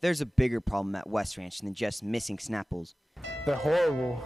there's a bigger problem at West Ranch than just missing snapples. They're horrible.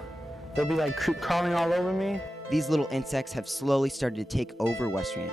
They'll be like crawling all over me. These little insects have slowly started to take over West Ranch.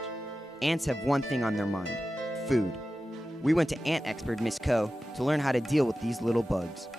Ants have one thing on their mind food. We went to ant expert Miss Coe to learn how to deal with these little bugs.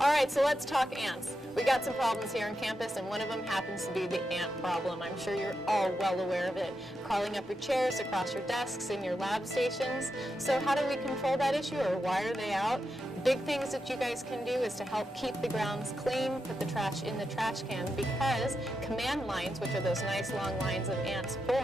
All right, so let's talk ants. We got some problems here on campus, and one of them happens to be the ant problem. I'm sure you're all well aware of it. Crawling up your chairs, across your desks, in your lab stations. So how do we control that issue, or why are they out? Big things that you guys can do is to help keep the grounds clean, put the trash in the trash can, because command lines, which are those nice long lines of ants form,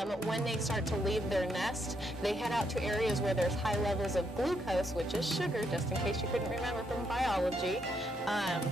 um, when they start to leave their nest, they head out to areas where there's high levels of glucose, which is sugar, just in case you couldn't remember from biology. Um,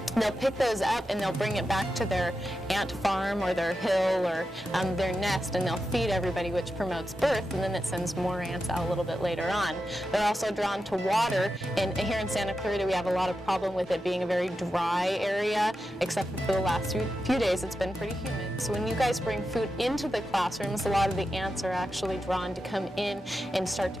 they'll pick those up and they'll bring it back to their ant farm or their hill or um, their nest and they'll feed everybody which promotes birth and then it sends more ants out a little bit later on. They're also drawn to water and here in Santa Clarita we have a lot of problem with it being a very dry area except for the last few days it's been pretty humid. So when you guys bring food into the classrooms a lot of the ants are actually drawn to come in and start to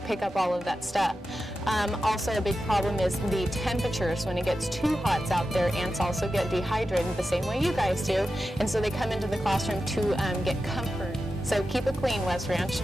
pick up all of that stuff. Um, also a big problem is the temperatures. When it gets too hot out there ants also get dehydrated the same way you guys do, and so they come into the classroom to um, get comfort. So keep it clean, West Ranch.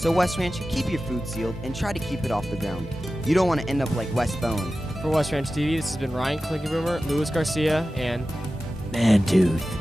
So, West Ranch, keep your food sealed and try to keep it off the ground. You don't want to end up like West Bowen. For West Ranch TV, this has been Ryan Klinkenboomer, Luis Garcia, and Man Tooth.